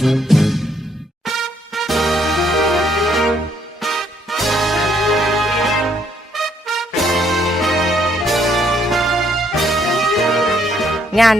งาน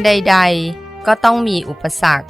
ใด ๆ ก็ต้องมีอุปสรรค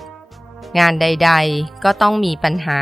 งานใด ๆ ก็ต้องมีปัญหา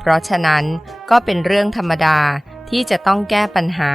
เพราะฉะนั้นก็เป็นเรื่องธรรมดาที่จะต้องแก้ปัญหา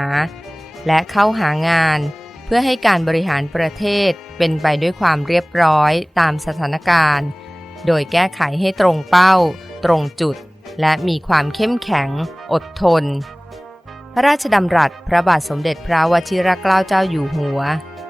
และเข้าหางานเพื่อให้การบริหารประเทศเป็นไปด้วยความเรียบร้อยตามสถานการณ์ โดยแก้ไขให้ตรงเป้า ตรงจุด และมีความเข้มแข็ง อดทน พระราชดำรัสพระบาทสมเด็จพระวชิรเกล้าเจ้าอยู่หัว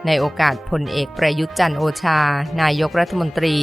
ในโอกาสพลเอกประยุทธ์จันโอชา นายกรัฐมนตรี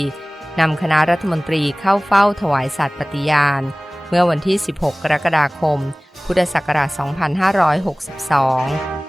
นำคณะรัฐมนตรีเข้าเฝ้าถวายสัตย์ปฏิญาณ เมื่อวันที่ 16 กรกฎาคม พุทธศักราช 2562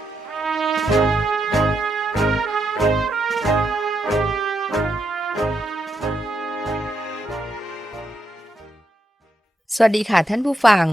สวัสดีค่ะท่านผู้ฟัง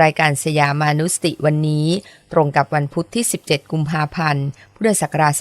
รายการสยามานุสติวันนี้ ตรงกับวันพุธที่ 17 กุมภาพันธ์ พุทธศักราช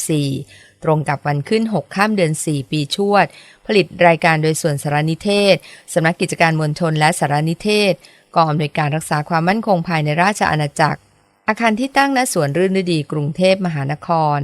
2564 ตรงกับวันขึ้น 6 ข้ามเดือน 4 ปีชวด ผลิตรายการโดยส่วนสารนิเทศ สำนักกิจการมวลชนและสารนิเทศ กองอำนวยการรักษาความมั่นคงภายในราชอาณาจักร อาคารที่ตั้งณสวนรื่นฤดีกรุงเทพมหานคร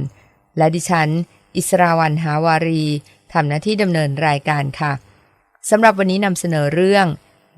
และดิฉัน อิสราวันหาวารีทำหน้าที่ดำเนินรายการค่ะ สำหรับวันนี้นำเสนอเรื่อง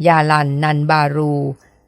ยาลันนันบารู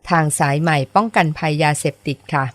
ทางสายใหม่ป้องกันภัยยาเสพติดค่ะ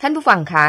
ท่านผู้ฟังคะ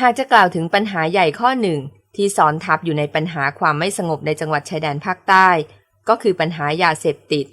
หากจะกล่าวถึงปัญหาใหญ่ข้อหนึ่ง ที่ซ้อนทับอยู่ในปัญหาความไม่สงบในจังหวัดชายแดนภาคใต้ ก็คือปัญหายาเสพติด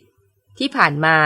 ที่ผ่านมา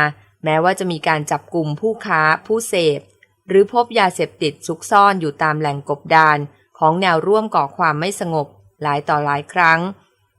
แม้ว่าจะมีการจับกลุ่มผู้ค้าผู้เสพ หรือพบยาเสพติดซุกซ่อนอยู่ตามแหล่งกบดานของแนวร่วมก่อความไม่สงบหลายต่อหลายครั้ง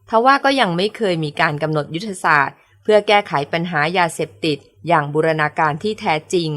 ทว่าก็ยังไม่เคยมีการกำหนดยุทธศาสตร์ เพื่อแก้ไขปัญหายาเสพติดอย่างบูรณาการที่แท้จริง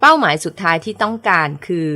เป้าหมายสุดท้ายที่ต้องการคือ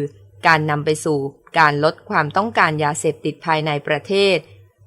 การนำไปสู่การลดความต้องการยาเสพติดภายในประเทศ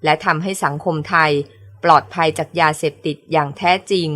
และทำให้สังคมไทย ปลอดภัยจากยาเสพติดอย่างแท้จริง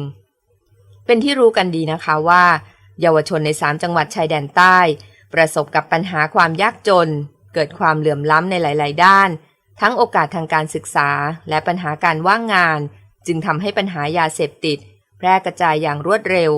เป็นที่รู้กันดีนะคะว่า เยาวชนในสามจังหวัดชายแดนใต้ ประสบกับปัญหาความยากจน เกิดความเหลื่อมล้ำในหลาย ๆ ด้าน ทั้งโอกาสทางการศึกษาและปัญหาการว่างงาน จึงทำให้ปัญหายาเสพติด แพร่กระจายอย่างรวดเร็ว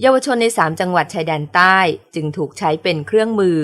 เยาวชนในสามจังหวัดชายแดนใต้จึงถูกใช้เป็นเครื่องมือ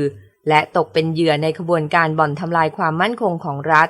และตกเป็นเหยื่อในขบวนการบ่อนทำลายความมั่นคงของรัฐ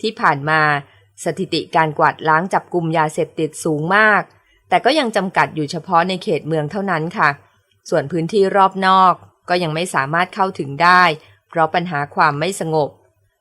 ที่ผ่านมาสถิติการกวาดล้างจับกลุ่มยาเสพติดสูงมาก แต่ก็ยังจำกัดอยู่เฉพาะในเขตเมืองเท่านั้นค่ะ ส่วนพื้นที่รอบนอกก็ยังไม่สามารถเข้าถึงได้ เพราะปัญหาความไม่สงบ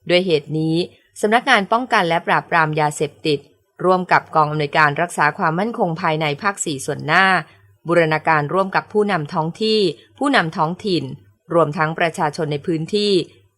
ด้วยเหตุนี้สำนักงานป้องกันและปราบปรามยาเสพติด ร่วมกับกองอำนวยการรักษาความมั่นคงภายในภาคสี่ส่วนหน้า บูรณาการร่วมกับผู้นำท้องที่ ผู้นำท้องถิ่น รวมทั้งประชาชนในพื้นที่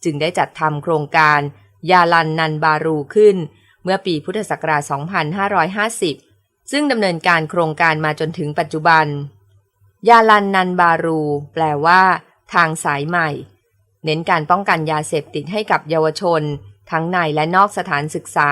จึงได้จัดทำโครงการ ยาลันนันบารูขึ้น เมื่อปีพุทธศักราช 2550 ซึ่งดำเนินการโครงการมาจนถึงปัจจุบัน ยาลันนันบารู แปลว่า ทางสายใหม่ เน้นการป้องกันยาเสพติดให้กับเยาวชน ทั้งในและนอกสถานศึกษา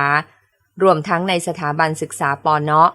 รวมทั้งในสถาบันศึกษาปอนเนาะ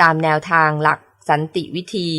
ตามแนวทางหลักสันติวิธี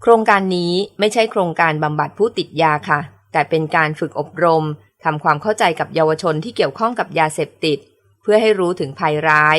โครงการนี้ไม่ใช่โครงการบำบัดผู้ติดยาค่ะ แต่เป็นการฝึกอบรมทำความเข้าใจกับเยาวชนที่เกี่ยวข้องกับยาเสพติด เพื่อให้รู้ถึงภัยร้าย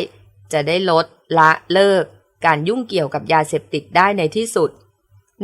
จะได้ลดละเลิก การยุ่งเกี่ยวกับยาเสพติดได้ในที่สุด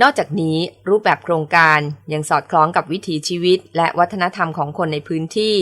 นอกจากนี้รูปแบบโครงการยังสอดคล้องกับวิถีชีวิต และวัฒนธรรมของคนในพื้นที่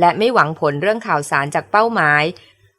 และไม่หวังผลเรื่องข่าวสารจากเป้าหมาย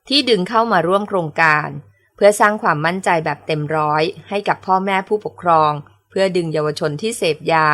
ที่ดึงเข้ามาร่วมโครงการ เพื่อสร้างความมั่นใจแบบเต็มร้อย ให้กับพ่อแม่ผู้ปกครอง เพื่อดึงเยาวชนที่เสพยา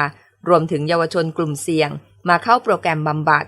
รวมถึงเยาวชนกลุ่มเสี่ยง มาเข้าโปรแกรมบำบัด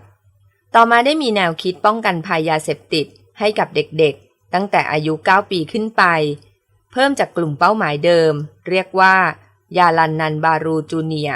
ต่อมาได้มีแนวคิดป้องกันภัยยาเสพติด ให้กับเด็กๆ ตั้งแต่อายุ 9 ปีขึ้นไป เพิ่มจากกลุ่มเป้าหมายเดิม เรียกว่า ยาลันนันบารูจูเนีย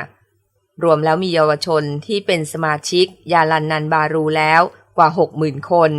รวมแล้วมีเยาวชนที่เป็นสมาชิก ยาลันนันบารูแล้วกว่า 60,000 คน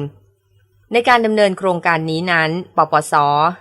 ในการดำเนินโครงการนี้นั้นปปส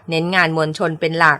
เน้นงานมวลชนเป็นหลัก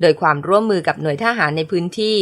โดยความร่วมมือกับหน่วยทหารในพื้นที่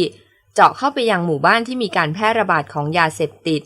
เจาะเข้าไปยังหมู่บ้านที่มีการแพร่ระบาดของยาเสพติด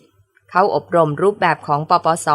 เข้าอบรมรูปแบบของปปส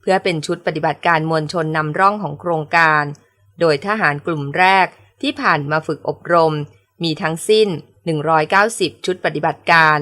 เพื่อเป็นชุดปฏิบัติการมวลชนนำร่องของโครงการ โดยทหารกลุ่มแรกที่ผ่านมาฝึกอบรม มีทั้งสิ้น 190 ชุดปฏิบัติการ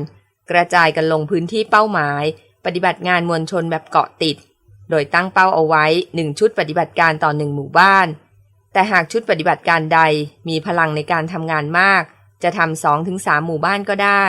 กระจายกันลงพื้นที่เป้าหมาย ปฏิบัติงานมวลชนแบบเกาะติด โดยตั้งเป้าเอาไว้ 1 ชุดปฏิบัติการต่อ 1 หมู่บ้าน แต่หากชุดปฏิบัติการใดมีพลังในการทำงานมาก จะทำสองถึงสามหมู่บ้านก็ได้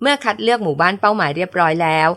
เมื่อคัดเลือกหมู่บ้านเป้าหมายเรียบร้อยแล้ว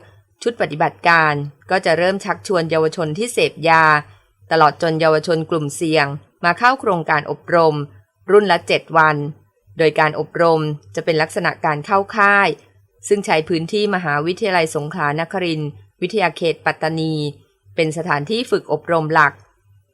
ชุดปฏิบัติการก็จะเริ่มชักชวนเยาวชนที่เสพยา ตลอดจนเยาวชนกลุ่มเสี่ยง มาเข้าโครงการอบรม รุ่นละ 7 วัน โดยการอบรมจะเป็นลักษณะการเข้าค่าย ซึ่งใช้พื้นที่มหาวิทยาลัยสงขลานครินทร์วิทยาเขตปัตตานี เป็นสถานที่ฝึกอบรมหลัก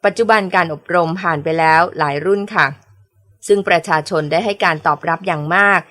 ปัจจุบันการอบรมผ่านไปแล้วหลายรุ่นค่ะ ซึ่งประชาชนได้ให้การตอบรับอย่างมาก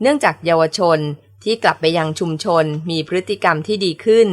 เนื่องจากเยาวชนที่กลับไปยังชุมชนมีพฤติกรรมที่ดีขึ้น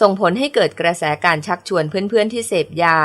ส่งผลให้เกิดกระแสการชักชวนเพื่อนๆที่เสพยา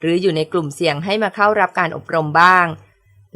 หรืออยู่ในกลุ่มเสี่ยงให้มาเข้ารับการอบรมบ้าง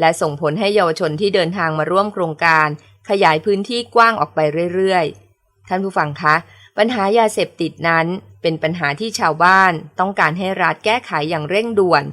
และส่งผลให้เยาวชนที่เดินทางมาร่วมโครงการ ขยายพื้นที่กว้างออกไปเรื่อยๆ ท่านผู้ฟังคะ ปัญหายาเสพติดนั้นเป็นปัญหาที่ชาวบ้านต้องการให้รัฐแก้ไขอย่างเร่งด่วน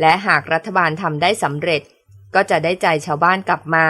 และหากรัฐบาลทำได้สำเร็จ ก็จะได้ใจชาวบ้านกลับมา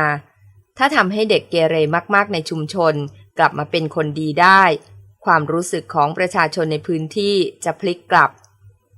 ถ้าทำให้เด็กเกเรมากๆในชุมชน กลับมาเป็นคนดีได้ ความรู้สึกของประชาชนในพื้นที่จะพลิกกลับ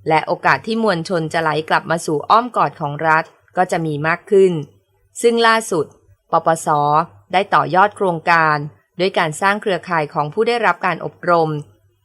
และโอกาสที่มวลชนจะไหลกลับมาสู่อ้อมกอดของรัฐ ก็จะมีมากขึ้น ซึ่งล่าสุด ปปส ได้ต่อยอดโครงการ ด้วยการสร้างเครือข่ายของผู้ได้รับการอบรม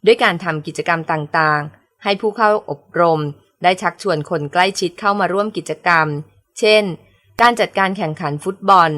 ด้วยการทำกิจกรรมต่างๆ ให้ผู้เข้าอบรม ได้ชักชวนคนใกล้ชิดเข้ามาร่วมกิจกรรม เช่น การจัดการแข่งขันฟุตบอล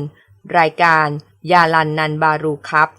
รายการยาลันนันบารูคัพ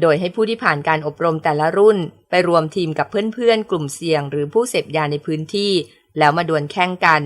โดยให้ผู้ที่ผ่านการอบรมแต่ละรุ่น ไปรวมทีมกับเพื่อนๆ กลุ่มเสี่ยง หรือผู้เสพยาในพื้นที่ แล้วมาดวลแข่งกัน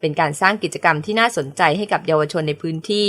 เป็นการสร้างกิจกรรมที่น่าสนใจให้กับเยาวชนในพื้นที่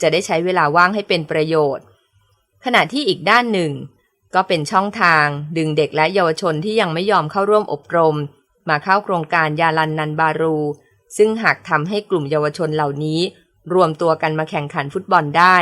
จะได้ใช้เวลาว่างให้เป็นประโยชน์ ขณะที่อีกด้านหนึ่ง ก็เป็นช่องทาง ดึงเด็กและเยาวชนที่ยังไม่ยอมเข้าร่วมอบรม มาเข้าโครงการยาลันนันบารู ซึ่งหากทำให้กลุ่มเยาวชนเหล่านี้ รวมตัวกันมาแข่งขันฟุตบอลได้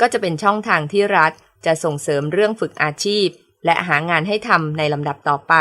ก็จะเป็นช่องทางที่รัฐจะส่งเสริมเรื่องฝึกอาชีพ และหางานให้ทำในลำดับต่อไป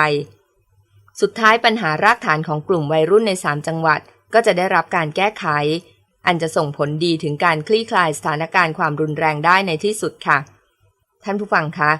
สุดท้ายปัญหารากฐานของกลุ่มวัยรุ่นใน 3 จังหวัด ก็จะได้รับการแก้ไข อันจะส่งผลดีถึงการคลี่คลายสถานการณ์ความรุนแรงได้ในที่สุดค่ะ ท่านผู้ฟังคะ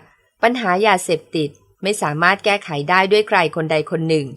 ปัญหายาเสพติดไม่สามารถแก้ไขได้ด้วยใครคนใดคนหนึ่ง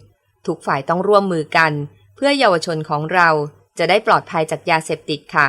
ทุกฝ่ายต้องร่วมมือกัน เพื่อเยาวชนของเราจะได้ปลอดภัยจากยาเสพติดค่ะ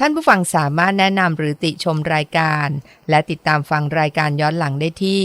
ท่านผู้ฟังสามารถแนะนำหรือติชมรายการ และติดตามฟังรายการย้อนหลังได้ที่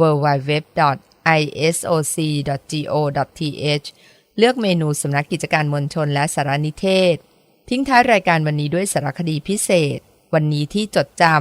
www.isoc.go.th เลือกเมนูสำนักกิจการมวลชนและสารนิเทศ ทิ้งท้ายรายการวันนี้ด้วยสารคดีพิเศษ วันนี้ที่จดจำ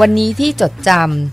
วันนี้ที่จดจ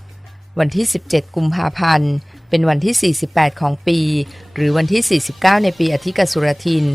ำวันที่ 17 กุมภาพันธ์ เป็นวันที่ 48 ของปี หรือวันที่ 49 ในปีอธิกสุรทิน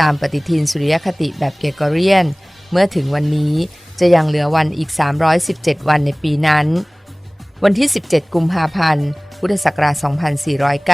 ตามปฏิทินสุริยคติแบบเกรกอเรียน เมื่อถึงวันนี้ จะยังเหลือวันอีก 317 วันในปีนั้น วันที่ 17 กุมภาพันธ์ พุทธศักราช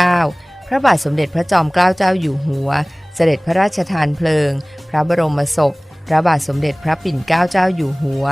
2409 พระบาทสมเด็จพระจอมเกล้าเจ้าอยู่หัว เสด็จพระราชทานเพลิง พระบรมศพ พระบาทสมเด็จพระปิ่นเกล้าเจ้าอยู่หัว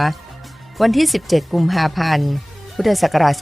วันที่ 17 กุมภาพันธ์ พุทธศักราช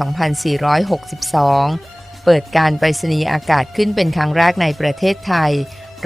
2462 เปิดการไปรษณีย์อากาศขึ้นเป็นครั้งแรกในประเทศไทย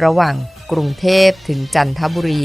ระหว่างกรุงเทพถึงจันทบุรี